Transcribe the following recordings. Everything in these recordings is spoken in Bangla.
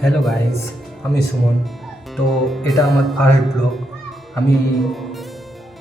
হ্যালো গাইস আমি সুমন। তো এটা আমার ফার্স্ট ব্লগ আমি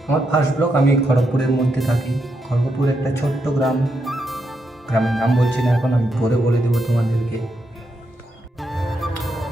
আমার ফার্স্ট ব্লগ আমি খড়গপুরের মধ্যে থাকি। খড়গপুর একটা ছোট্ট গ্রাম। গ্রামের নাম বলছি না এখন, আমি পরে বলে দেবো তোমাদেরকে।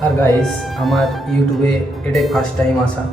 আর গাইস আমার ইউটিউবে এটাই ফার্স্ট টাইম আসা।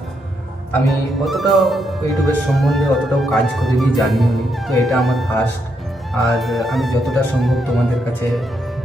আমি অতটাও ইউটিউবের সম্বন্ধে অতটাও কাজ করিনি, জানিও নি। তো এটা আমার ফার্স্ট আর আমি যতটা সম্ভব তোমাদের কাছে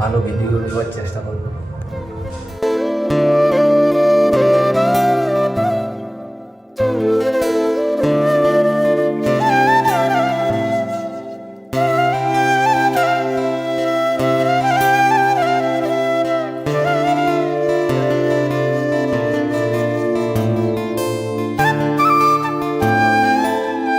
ভালো ভিডিও দেওয়ার চেষ্টা করব।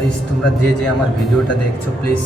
গাইস তোমরা যে যে আমার ভিডিওটা দেখছ প্লিজ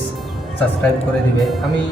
সাবস্ক্রাইব করে দিবে। আমি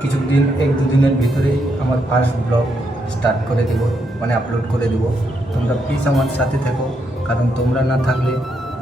কিছুদিন, এক দুদিনের ভিতরেই আমার ফার্স্ট ব্লগ স্টার্ট করে দেবো মানে আপলোড করে দেবো। তোমরা প্লিজ আমার সাথে থেকো, কারণ তোমরা না থাকলে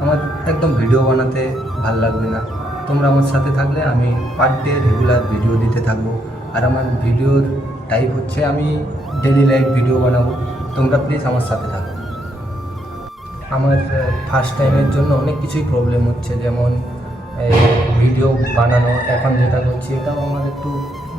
আমার একদম ভিডিও বানাতে ভালো লাগবে না। তোমরা আমার সাথে থাকলে আমি পার ডে রেগুলার ভিডিও দিতে থাকব। আর আমার ভিডিওর টাইপ হচ্ছে আমি ডেলি লাইফ ভিডিও বানাবো। তোমরা প্লিজ আমার সাথে থাকো। আমার ফার্স্ট টাইমের জন্য অনেক কিছুই প্রবলেম হচ্ছে। যেমন ভিডিও বানানো, এখন যেটা করছি, এটাও আমার একটু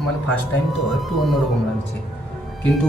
মানে ফার্স্ট টাইম তো, একটু অন্যরকম লাগছে। কিন্তু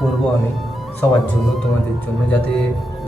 করব আমি সবার জন্য, তোমাদের জন্য, যাতে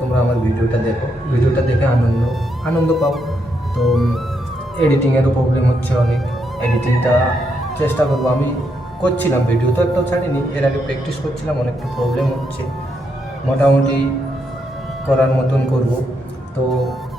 তোমরা আমার ভিডিওটা দেখো। ভিডিওটা দেখে আনন্দ আনন্দ পাও। তো এডিটিংয়েরও প্রবলেম হচ্ছে অনেক। এডিটিংটা চেষ্টা করব। আমি করছিলাম ভিডিও তো একটাও ছাড়িনি। এর আগে প্র্যাকটিস করছিলাম, অনেকটা প্রবলেম হচ্ছে। মোটামুটি করার মতন করব। তো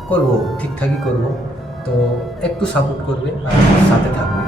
করব, ঠিকঠাকই করব। তো একটু সাপোর্ট করবে আর সাথে থাকবে।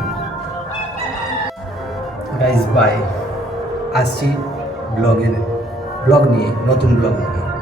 গাইজ বাই আসছি ব্লগের ব্লগ নিয়ে, নতুন ব্লগ নিয়ে।